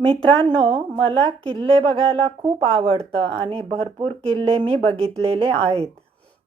मित्रांनो मला किल्ले बघायला खूप आवडतं आणि भरपूर किल्ले मी बघितलेले आहेत.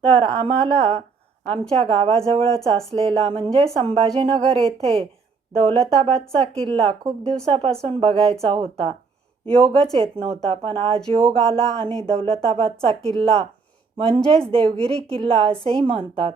तर आम्हाला आमच्या गावाजवळच असलेला म्हणजे संभाजीनगर येथे दौलताबादचा किल्ला खूप दिवसापासून बघायचा होता. योगच येत नव्हता पण आज योग आला आणि दौलताबादचा किल्ला म्हणजेच देवगिरी किल्ला असेही म्हणतात.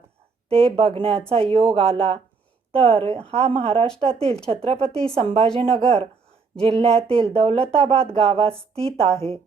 ते बघण्याचा योग आला. तर हा महाराष्ट्रातील छत्रपती संभाजीनगर जिल्ह्यातील दौलताबाद गावात स्थित आहे.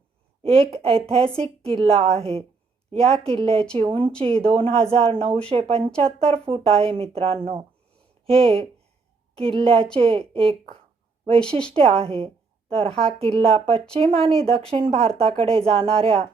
एक ऐतिहासिक किल्ला आहे. या किल्ल्याची उंची दोन हजार नऊशे पंच्याहत्तर फूट आहे मित्रांनो. हे किल्ल्याचे एक वैशिष्ट्य आहे. तर हा किल्ला पश्चिम आणि दक्षिण भारताकडे जाणाऱ्या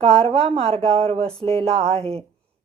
कारवा मार्गावर वसलेला आहे.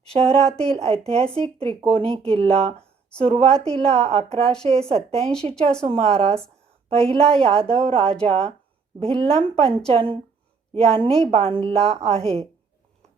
शहरातील ऐतिहासिक त्रिकोणी किल्ला सुरुवातीला अकराशे सत्याऐंशीच्या सुमारास पहिला यादव राजा भिल्लम पंचन यांनी बांधला आहे.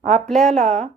आपल्याला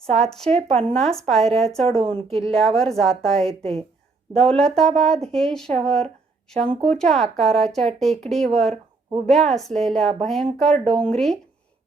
सातशे पन्नास पायऱ्या चढून किल्ल्यावर जाता येते. दौलताबाद हे शहर शंकूच्या आकाराच्या टेकडीवर उभ्या असलेल्या भयंकर डोंगरी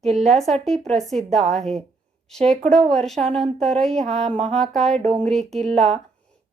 किल्ल्यासाठी प्रसिद्ध आहे. शेकडो वर्षानंतरही हा महाकाय डोंगरी किल्ला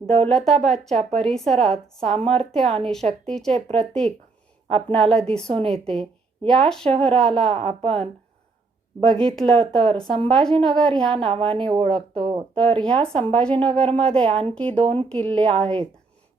दौलताबादच्या परिसरात सामर्थ्य आणि शक्तीचे प्रतीक आपणाला दिसून येते. या शहराला आपण बघितलं तर संभाजीनगर ह्या नावाने ओळखतो. तर ह्या संभाजीनगरमध्ये आणखी दोन किल्ले आहेत.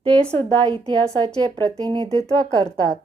ते सुद्धा इतिहासाचे प्रतिनिधित्व करतात.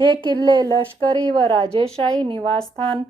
हे किल्ले लष्करी व राजेशाही निवासस्थान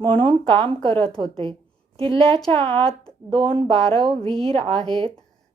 म्हणून काम करत होते. किल्ल्याच्या आत दोन बारव विहीर आहेत.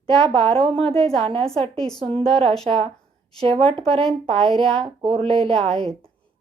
त्या बारवमध्ये जाण्यासाठी सुंदर अशा शेवटपर्यंत पायऱ्या कोरलेल्या आहेत.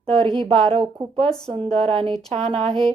तर ही बारव खूपच सुंदर आणि छान आहे.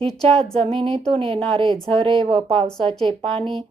हिच्या जमिनीतून येणारे झरे व पावसाचे पाणी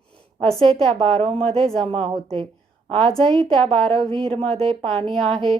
असे त्या बारवमध्ये जमा होते. आजही त्या बारवविहीरमध्ये पाणी आहे.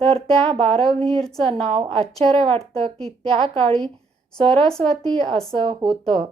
तर त्या बारवविहीरचं नाव आश्चर्य वाटतं की त्या काळी सरस्वती असं होतं.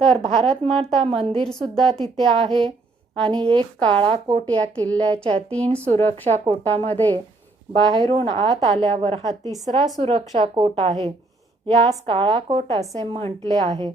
तर भारतमाता मंदिरसुद्धा तिथे आहे. आणि एक काळा कोट या किल्ल्याच्या तीन सुरक्षा कोटामध्ये बाहेरून आत आल्यावर हा तिसरा सुरक्षा कोट आहे. यास काळा कोट असे म्हटले आहे.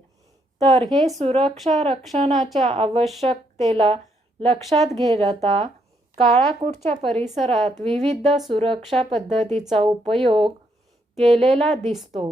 तर हे सुरक्षा रक्षणाच्या आवश्यकतेला लक्षात घेता काळाकोटच्या परिसरात विविध सुरक्षा पद्धतीचा उपयोग केलेला दिसतो.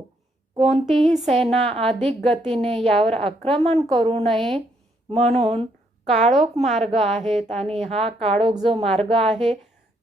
कोणतीही सेना अधिक गतीने यावर आक्रमण करू नये म्हणून काळोख मार्ग आहेत आणि हा काळोख जो मार्ग आहे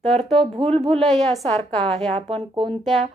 तर तो भूलभुलैयासारखा आहे. आपण कोणत्या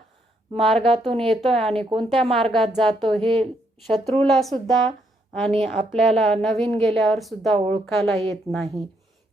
मार्गातून येतो आहे आणि कोणत्या मार्गात जातो हे शत्रूलासुद्धा आणि आपल्याला नवीन गेल्यावर सुद्धा ओळखायला येत नाही.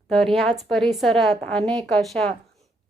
तर ह्याच परिसरात अनेक अशा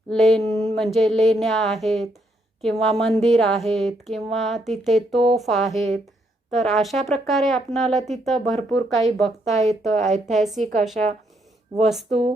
लेन म्हणजे लेण्या आहेत किंवा मंदिर आहेत किंवा तिथे तोफ आहेत. तर अशा प्रकारे आपणाला तिथं भरपूर काही बघता येतं. ऐतिहासिक अशा वस्तू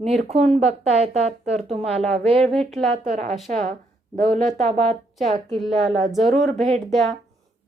निरखून बघता येतात. तर तुम्हाला वेळ भेटला तर अशा दौलताबादच्या किल्ल्याला जरूर भेट द्या.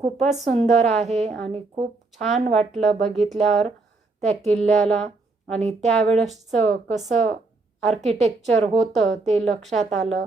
खूपच सुंदर आहे आणि खूप छान वाटलं बघितल्यावर त्या किल्ल्याला. आणि त्यावेळेसचं कसं आर्किटेक्चर होतं ते लक्षात आलं.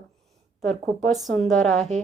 तर खूपच सुंदर आहे.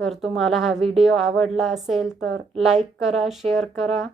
तर तुम्हाला हा व्हिडिओ आवडला असेल तर लाईक करा शेअर करा.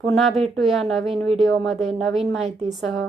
पुन्हा भेटूया नवीन व्हिडिओमध्ये नवीन माहितीसह.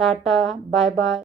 Ta-ta bye bye